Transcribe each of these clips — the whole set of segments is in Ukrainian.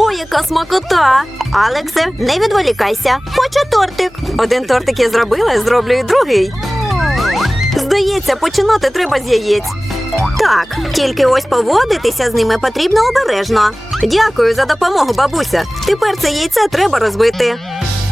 О, яка смакота! Алексе, не відволікайся. Хочу тортик. Один тортик я зробила, зроблю і другий. Здається, починати треба з яєць. Так, тільки ось поводитися з ними потрібно обережно. Дякую за допомогу, бабуся. Тепер це яйце треба розбити.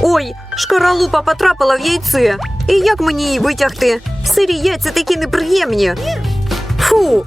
Ой, шкаралупа потрапила в яйце. І як мені її витягти? Сирі яйця такі неприємні. Фу.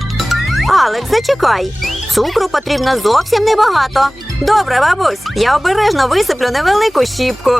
Алекс, зачекай. Цукру потрібно зовсім небагато. Добре, бабусь, я обережно висиплю невелику щіпку.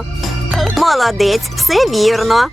Молодець, все вірно.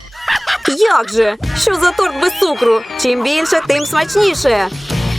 Як же? Що за торт без цукру? Чим більше, тим смачніше.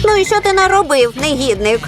Ну і що ти наробив, негідник?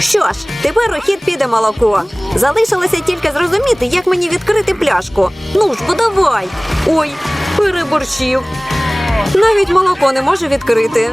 Що ж, тепер у хід піде молоко. Залишилося тільки зрозуміти, як мені відкрити пляшку. Ну ж, бо давай. Ой, переборщив. Навіть молоко не може відкрити.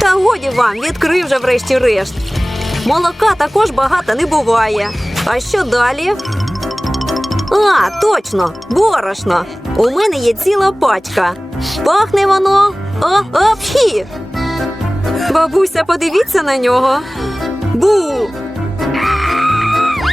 Та годі вам, відкрив вже врешті-решт. Молока також багато не буває. А що далі? А, точно, борошно. У мене є ціла пачка. Пахне воно. О, апхі. Бабуся, подивіться на нього. Бу.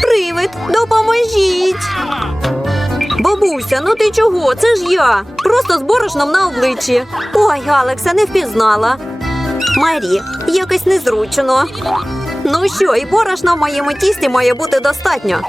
Привид, допоможіть. Бабуся, ну ти чого? Це ж я. Просто з борошном на обличчі. Ой, Алекса, не впізнала. Марі, якось незручно. Ну що, і борошна в моєму тісті має бути достатньо.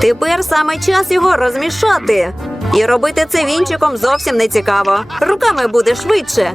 Тепер саме час його розмішати. І робити це вінчиком зовсім не цікаво. Руками буде швидше.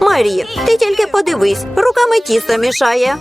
Марі, ти тільки подивись, руками тісто мішає.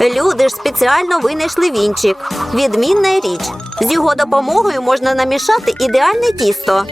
Люди ж спеціально винайшли вінчик. Відмінна річ. З його допомогою можна намішати ідеальне тісто.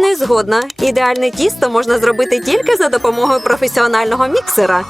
Не згодна. Ідеальне тісто можна зробити тільки за допомогою професіонального міксера.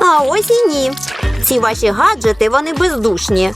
А ось і ні. Ці ваші гаджети вони бездушні.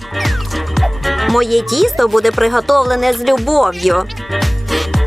Моє тісто буде приготовлене з любов'ю.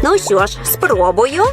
Ну що ж, спробую.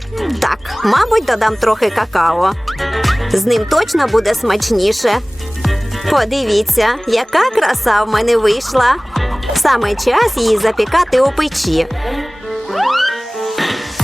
Так, мабуть, додам трохи какао. З ним точно буде смачніше. Подивіться, яка краса в мене вийшла. Саме час її запікати у печі.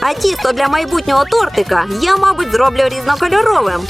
А тісто для майбутнього тортика я, мабуть, зроблю різнокольоровим.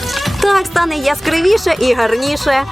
Так стане яскравіше і гарніше.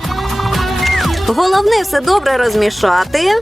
Головне все добре розмішати.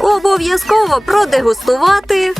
Обов'язково продегустувати.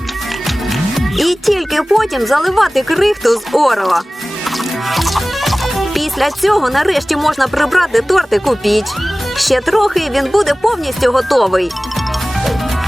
І тільки потім заливати крихту з орео. Після цього нарешті можна прибрати тортик у піч. Ще трохи і він буде повністю готовий.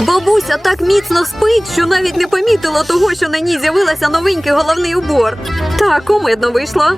Бабуся так міцно спить, що навіть не помітила того, що на ній з'явилася новенький головний убор. Так, кумедно вийшло.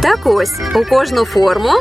Так ось, у кожну форму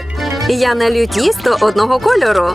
я налью тісто одного кольору.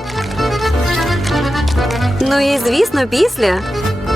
Ну і звісно, після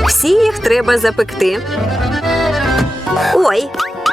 всі їх треба запекти. Ой,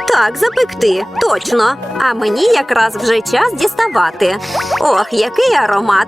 так, запекти, точно. А мені якраз вже час діставати. Ох, який аромат!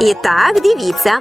І так, дивіться.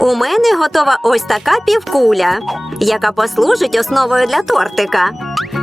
У мене готова ось така півкуля, яка послужить основою для тортика.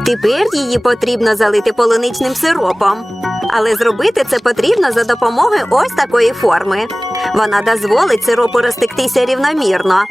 Тепер її потрібно залити полуничним сиропом. Але зробити це потрібно за допомогою ось такої форми. Вона дозволить сиропу розтектися рівномірно.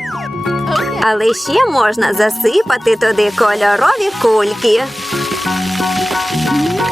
Але ще можна засипати туди кольорові кульки.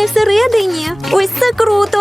Й всередині. Ось це круто.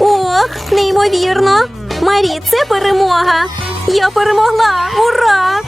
Ох, неймовірно. Марі, це перемога. Я перемогла. Ура!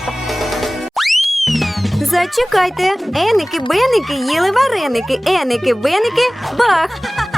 Зачекайте, еники, беники їли вареники. Еники, беники, бах!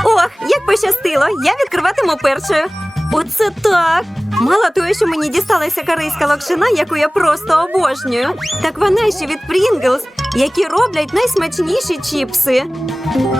Ох, як пощастило! Я відкриватиму першою. Оце так. Мало того, що мені дісталася корейська локшина, яку я просто обожнюю. Так вона ще від Pringles, які роблять найсмачніші чіпси.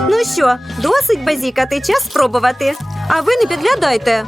Ну що, досить базікати, час спробувати. А ви не підглядайте.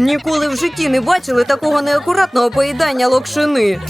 Ніколи в житті не бачили такого неакуратного поїдання локшини.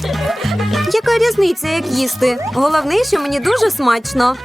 Яка різниця, як їсти? Головне, що мені дуже смачно.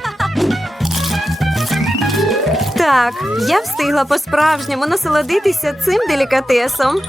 Так, я встигла по-справжньому насолодитися цим делікатесом.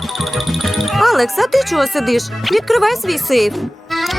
Алекс, а ти чого сидиш? Відкривай свій сейф.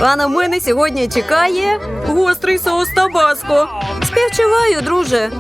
А на мене сьогодні чекає гострий соус табаско. Співчуваю, друже.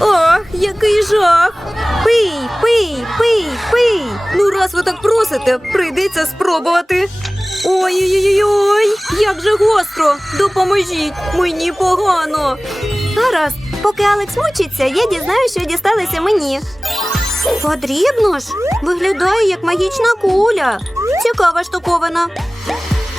Ах, який жах! Пий, пий, пий, пий. Ну, раз ви так просите, прийдеться спробувати. Ой-ой-ой, як же гостро! Допоможіть! Мені погано. Гаразд, поки Алекс мучиться, я дізнаю, що дісталося мені. Потрібно ж. Виглядає як магічна куля. Цікава штуковина.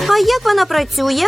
А як вона працює?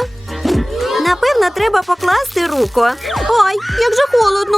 Напевно, треба покласти руку. Ой, як же холодно.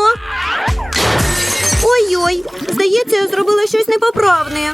Ой-ой, здається, я зробила щось непоправне.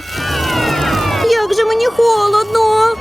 Як же мені холодно.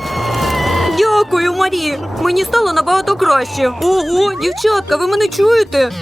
Дякую, Марі. Мені стало набагато краще. Ого, дівчатка, ви мене чуєте?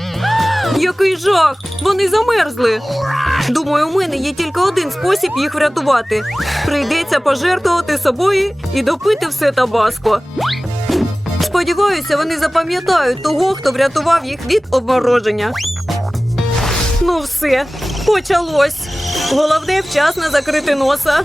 Який жах! Вони замерзли. Думаю, у мене є тільки один спосіб їх врятувати. Прийдеться пожертвувати собою і допити все табаско. Сподіваюся, вони запам'ятають того, хто врятував їх від обмороження. Ну, все, почалось. Головне вчасно закрити носа.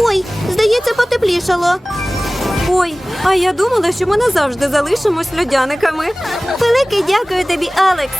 Ой, здається, потеплішало. Ой, а я думала, що ми назавжди залишимось льодяниками. Велике дякую тобі, Алекс.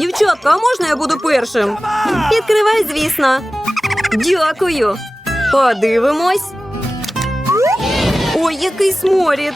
Дівчатка, а можна я буду першим? Відкривай, звісно. Дякую. Подивимось. Ой, який сморід.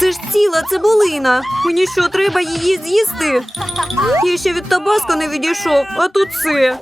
Це ж ціла цибулина. Мені що, треба її з'їсти? Я ще від табаско не відійшов, а тут це.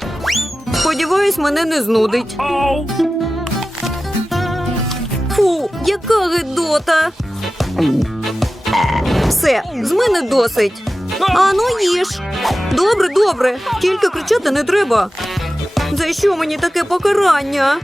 Сподіваюсь, мене не знудить. Яка гидота. Все, з мене досить. А ну їж. Добре, добре. Тільки кричати не треба. За що мені таке покарання?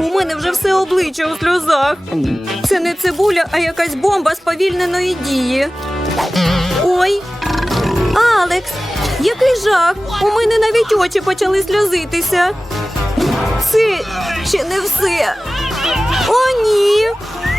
У мене вже все обличчя у сльозах. Це не цибуля, а якась бомба сповільненої дії. Ой. Алекс, який жах! У мене навіть очі почали сльозитися. Це ще не все. О, ні.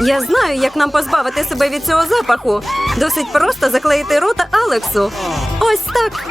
Я знаю, як нам позбавити себе від цього запаху. Досить просто заклеїти рота Алексу. Ось так.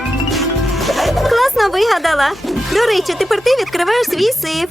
Класно вигадала. До речі, тепер ти відкриваєш свій сейф.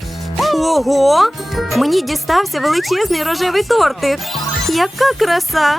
Ого! Мені дістався величезний рожевий тортик. Яка краса!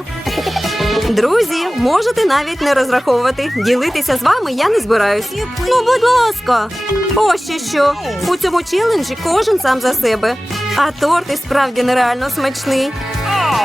Друзі, можете навіть не розраховувати. Ділитися з вами я не збираюсь. Ну, будь ласка. Ось що. У цьому челенджі кожен сам за себе. А торт і справді нереально смачний.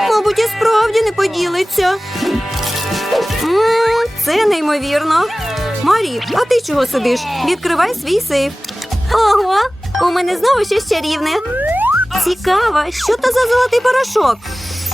Мабуть, і справді не поділиться. Це неймовірно. Марі, а ти чого сидиш? Відкривай свій сейф. Ого, у мене знову щось чарівне. Цікаво, що то за золотий порошок?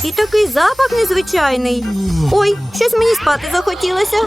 І такий запах незвичайний. Ой, щось мені спати захотілося.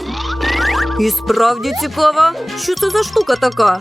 І справді цікаво, що це за штука така?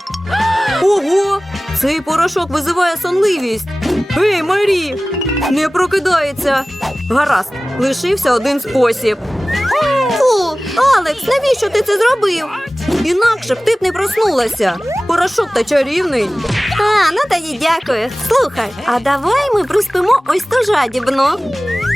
Ого! Цей порошок визиває сонливість. Ей, Марі! Не прокидається. Гаразд, лишився один спосіб. Фу, Алекс, навіщо ти це зробив? Інакше б ти б не проснулася. Порошок та чарівний. А, ну тоді дякую. Слухай, а давай ми приспимо ось ту жадібну.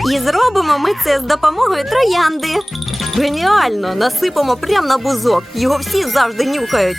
І зробимо ми це з допомогою троянди. Геніально! Насипемо прямо на бузок. Його всі завжди нюхають.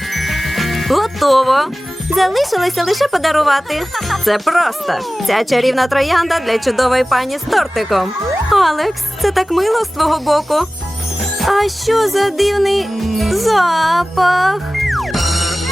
Готово. Залишилося лише подарувати. Це просто. Ця чарівна троянда для чудової пані з тортиком. Алекс, це так мило з твого боку. А що за дивний запах?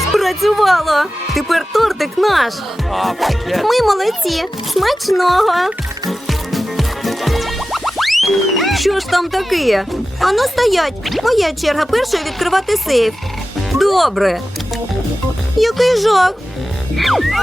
Спрацювало! Тепер тортик наш. Ми молодці. Смачного. Що ж там таке? Ану стоять. Моя черга першою відкривати сейф. Добре. Який жах.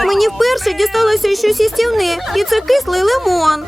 Мені вперше дісталося щось їстівне, і це кислий лимон.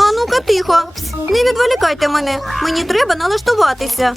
А ну-ка тихо. Не відволікайте мене. Мені треба налаштуватися.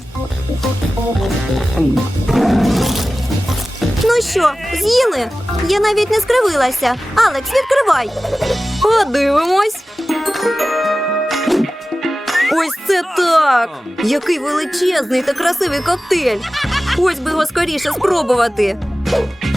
Ну що, з'їли? Я навіть не скривилася. Алекс, відкривай. Подивимось. Це так! Який величезний та красивий коктейль! Ось би його скоріше спробувати.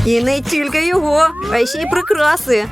І не тільки його, а ще й прикраси.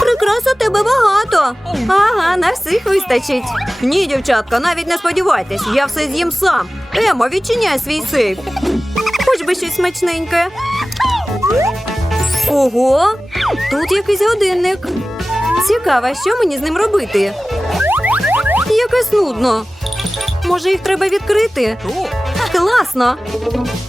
Прикрас у тебе багато. Ага, на всіх вистачить. Ні, дівчатка, навіть не сподівайтесь, я все з'їм сам. Емо, відчиняй свій сейф. Хоч би щось смачненьке. Ого, тут якийсь годинник. Цікаво, що мені з ним робити. Якось нудно. Може, їх треба відкрити? Класно.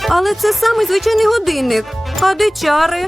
Але це самий звичайний годинник. А де чари?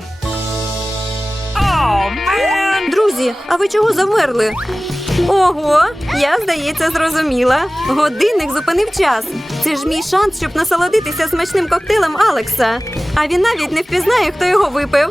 Друзі, а ви чого завмерли? Ого, я, здається, зрозуміла. Годинник зупинив час. Це ж мій шанс, щоб насолодитися смачним коктейлем Алекса. А він навіть не впізнає, хто його випив.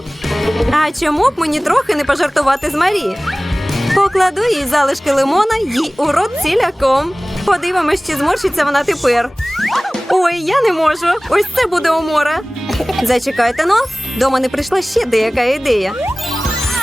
А чому б мені трохи не пожартувати з Марі? Покладу їй залишки лимона їй у рот ціляком. Подивимось, чи зморщиться вона тепер. Ой, я не можу. Ось це буде умора. Зачекайте но. До мене прийшла ще деяка ідея.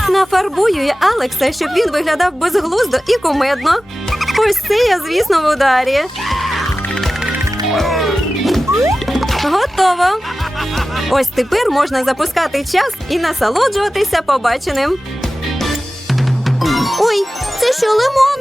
Нафарбую я Алекса, щоб він виглядав безглуздо і кумедно. Ось це я, звісно, в ударі. Готово. Ось тепер можна запускати час і насолоджуватися побаченим. Ой, лимон?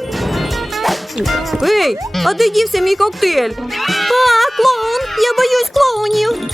Ей, а де дівся мій коктейль? А, клоун! Я боюсь клоунів.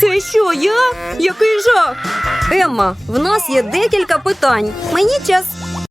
Це що, я? Який жах? Емма, в нас є декілька питань. Мені час